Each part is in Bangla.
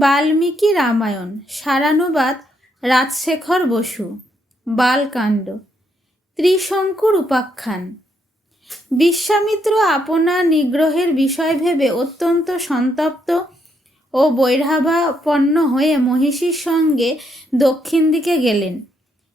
বাল্মীকি রামায়ণ সারানুবাদ রাজশেখর বসু, বালকাণ্ড, ত্রিশঙ্কুর উপাখ্যান। বিশ্বামিত্র আপনার নিগ্রহের বিষয় ভেবে অত্যন্ত সন্তপ্ত ও বৈরাভাপন্ন হয়ে মহিষীর সঙ্গে দক্ষিণ দিকে গেলেন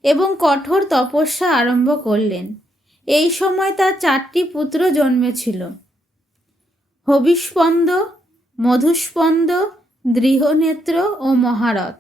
এবং কঠোর তপস্যা আরম্ভ করলেন। এই সময় তার চারটি পুত্র জন্মেছিল। হবিষ্পন্দ, মধুস্পন্দ দৃঢ়নেত্র ও মহারথ।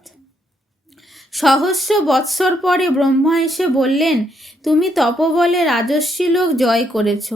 সহস্র বৎসর পরে ব্রহ্মা এসে বললেন, তুমি তপবলে রাজস্বী লোক জয় করেছ,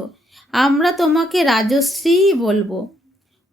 আমরা তোমাকে রাজশ্রীই বলব।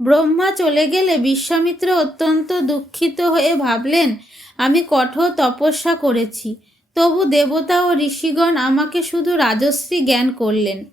ব্রহ্মা চলে গেলে বিশ্বামিত্র অত্যন্ত দুঃখিত হয়ে ভাবলেন, আমি কঠোর তপস্যা করেছি, তবু দেবতা ও ঋষিগণ আমাকে শুধু রাজশ্রী জ্ঞান করলেন।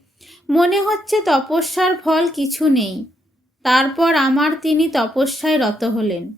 মনে হচ্ছে তপস্যার ফল কিছু নেই। তারপর আমার তিনি তপস্যায় রত হলেন।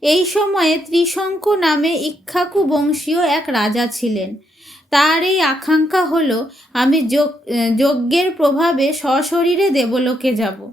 এই সময়ে ত্রিশঙ্কু নামে ইক্ষাকু বংশীয় এক রাজা ছিলেন। তার এই আকাঙ্ক্ষা হলো, আমি যজ্ঞ- যজ্ঞের প্রভাবে সশরীরে দেবলোকে যাব।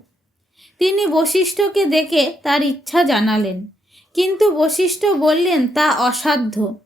তিনি বশিষ্ঠকে দেখে তার ইচ্ছা জানালেন, কিন্তু বশিষ্ঠ বললেন, তা অসাধ্য।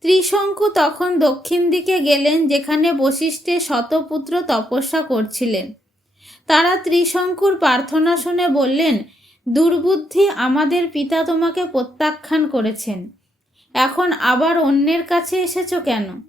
ত্রিশঙ্কু তখন দক্ষিণ দিকে গেলেন, যেখানে বশিষ্ঠের শতপুত্র তপস্যা করছিলেন। তারা ত্রিশঙ্কুর প্রার্থনা শুনে বললেন, দুর্বুদ্ধি আমাদের পিতা তোমাকে প্রত্যাখ্যান করেছেন। এখন আবার অন্যের কাছে এসেছ কেন?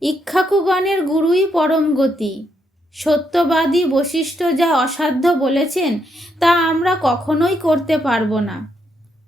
ইক্ষাকুগণের গুরুই পরম গতি। সত্যবাদী বৈশিষ্ট্য যা অসাধ্য বলেছেন, তা আমরা কখনোই করতে পারব না।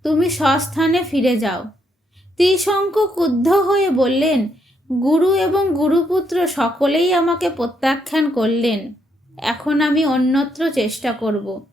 তুমি স্বস্থানে ফিরে যাও। ত্রিশঙ্ক ক্রুদ্ধ হয়ে বললেন, গুরু এবং গুরুপুত্র সকলেই আমাকে প্রত্যাখ্যান করলেন। এখন আমি অন্যত্র চেষ্টা করব।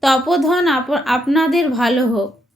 তপধন আপ- আপনাদের ভালো হোক।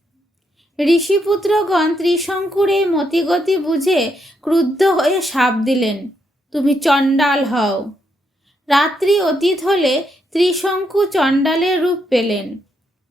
ঋষিপুত্রগণ ত্রিশঙ্কুর এই মতিগতি বুঝে ক্রুদ্ধ হয়ে সাপ দিলেন। তুমি চণ্ডাল হও। রাত্রি অতীত হলে ত্রিশঙ্কু চণ্ডালের রূপ পেলেন।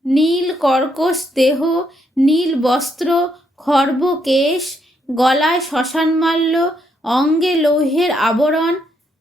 নীল কর্কশ দেহ, নীল বস্ত্র, খর্ব কেশ, গলায় শ্মশানমাল্য, অঙ্গে লৌহের আবরণ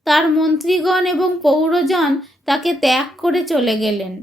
তার মন্ত্রীগণ এবং পৌরজন তাকে ত্যাগ করে চলে গেলেন।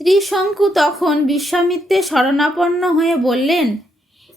ত্রিশঙ্কু তখন বিশ্বামিত্রে শরণাপন্ন হয়ে বললেন,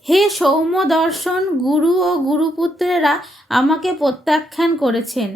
হে সৌম্য দর্শন গুরু ও গুরুপুত্রেরা আমাকে প্রত্যাখ্যান করেছেন।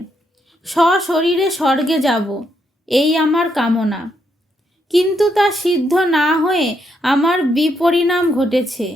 সশরীরে স্বর্গে যাব, এই আমার কামনা। কিন্তু তা সিদ্ধ না হয়ে আমার বিপরিণাম ঘটেছে।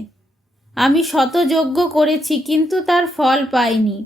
আমি শতযজ্ঞ করেছি, কিন্তু তার ফল পাইনি।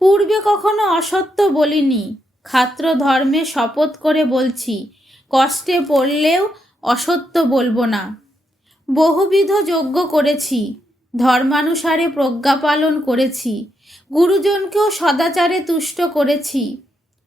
পূর্বে কখনো অসত্য বলিনি। খাত্র ধর্মে শপথ করে বলছি, কষ্টে পড়লেও অসত্য বলব না। বহুবিধ যজ্ঞ করেছি, ধর্মানুসারে প্রজ্ঞা পালন করেছি, গুরুজনকেও সদাচারে তুষ্ট করেছি।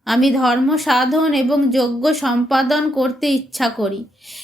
আমি ধর্ম সাধন এবং যজ্ঞ সম্পাদন করতে ইচ্ছা করি,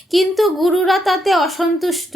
কিন্তু গুরুরা তাতে অসন্তুষ্ট।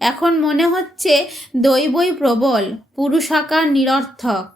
এখন মনে হচ্ছে দৈবই প্রবল, পুরুষাকার নিরর্থক।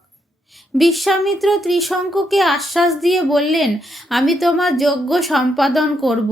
বিশ্বামিত্র ত্রিশঙ্কুকে আশ্বাস দিয়ে বললেন, আমি তোমার যজ্ঞ সম্পাদন করব।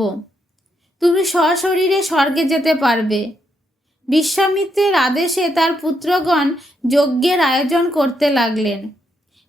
তুমি সশরীরে স্বর্গে যেতে পারবে বিশ্বামিত্রের আদেশে তার পুত্রগণ যজ্ঞের আয়োজন করতে লাগলেন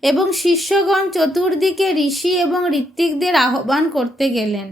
এবং শিষ্যগণ চতুর্দিকে ঋষি এবং ঋত্বিকদের আহ্বান করতে গেলেন।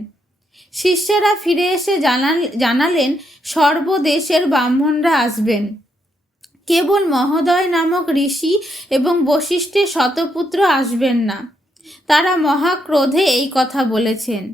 শিষ্যেরা ফিরে এসে জানাল, জানালেন, সর্বদেশের ব্রাহ্মণরা আসবেন। কেবল মহোদয় নামক ঋষি এবং বশিষ্ঠের শতপুত্র আসবেন না। তারা মহাক্রোধে এই কথা বলেছেন।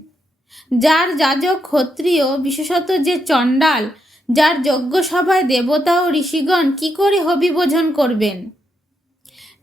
যার যাজক ক্ষত্রিয়, বিশেষত যে চণ্ডাল, যার যজ্ঞসভায় দেবতা ও ঋষিগণ কি করে হবিভোজন করবেন?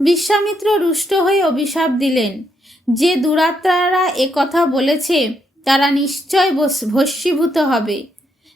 বিশ্বামিত্র রুষ্ট হয়ে অভিশাপ দিলেন। যে দুরাত্মারা এ কথা বলেছে, তারা নিশ্চয় ভস্মীভূত হবে।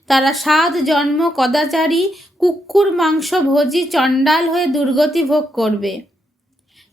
তারা সাত জন্ম কদাচারী কুকুর মাংস ভোজি চণ্ডাল হয়ে দুর্গতি ভোগ করবে।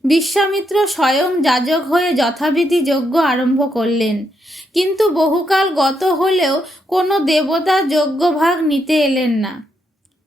বিশ্বামিত্র স্বয়ং যাজক হয়ে যথাবিধি যজ্ঞ আরম্ভ করলেন। কিন্তু বহুকাল গত হলেও কোনো দেবতা যজ্ঞ ভাগ নিতে এলেন না।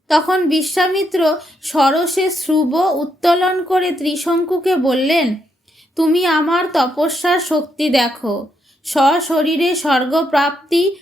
তখন বিশ্বামিত্র সরসে শ্রুব উত্তোলন করে ত্রিশঙ্কুকে বললেন, তুমি আমার তপস্যার শক্তি দেখো। সশরীরে স্বর্গপ্রাপ্তি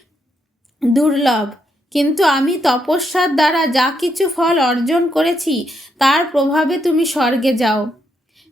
দুর্লভ। কিন্তু আমি তপস্যার দ্বারা যা কিছু ফল অর্জন করেছি, তার প্রভাবে তুমি স্বর্গে যাও।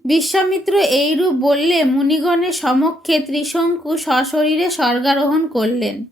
বিশ্বামিত্র এইরূপ বললে মুনিগণের সমক্ষে ত্রিশঙ্কু সশরীরে স্বর্গারোহণ করলেন।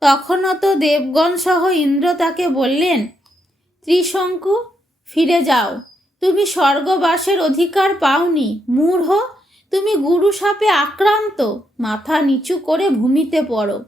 তখনও তো দেবগণ সহ ইন্দ্র তাকে বললেন, ত্রিশঙ্কু, ফিরে যাও। তুমি স্বর্গবাসের অধিকার পাওনি, মূঢ়। তুমি গুরু সাপে আক্রান্ত। মাথা নিচু করে ভূমিতে পড়ো।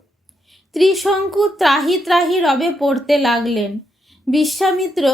ত্রিশঙ্কু ত্রাহি ত্রাহি রবে পড়তে লাগলেন। বিশ্বামিত্র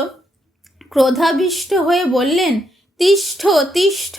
ক্রোধাবিষ্ট হয়ে বললেন, তিষ্ঠ তিষ্ঠ।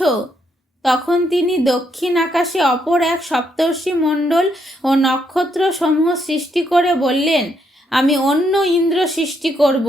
তখন তিনি দক্ষিণ আকাশে অপর এক সপ্তর্ষি মণ্ডল ও নক্ষত্র সমূহ সৃষ্টি করে বললেন, আমি অন্য ইন্দ্র সৃষ্টি করব,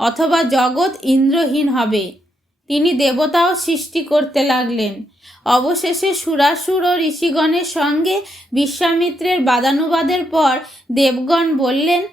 অথবা জগৎ ইন্দ্রহীন হবে। তিনি দেবতাও সৃষ্টি করতে লাগলেন। অবশেষে সুরাসুর ও ঋষিগণের সঙ্গে বিশ্বামিত্রের বাদানুবাদের পর দেবগণ বললেন,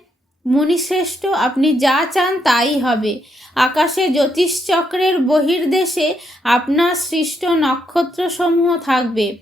মুনিশ্রেষ্ঠ, আপনি যা চান তাই হবে। আকাশে জ্যোতিষচক্রের বহির্দেশে আপনার সৃষ্ট নক্ষত্রসমূহ থাকবে।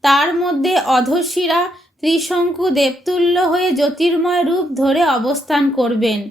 তার মধ্যে অধশিরা ত্রিশঙ্কু দেবতুল্য হয়ে জ্যোতির্ময় রূপ ধরে অবস্থান করবেন।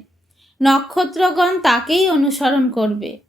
নক্ষত্রগণ তাকেই অনুসরণ করবে।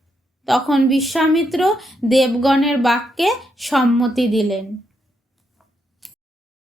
তখন বিশ্বামিত্র দেবগণের বাক্যে সম্মতি দিলেন।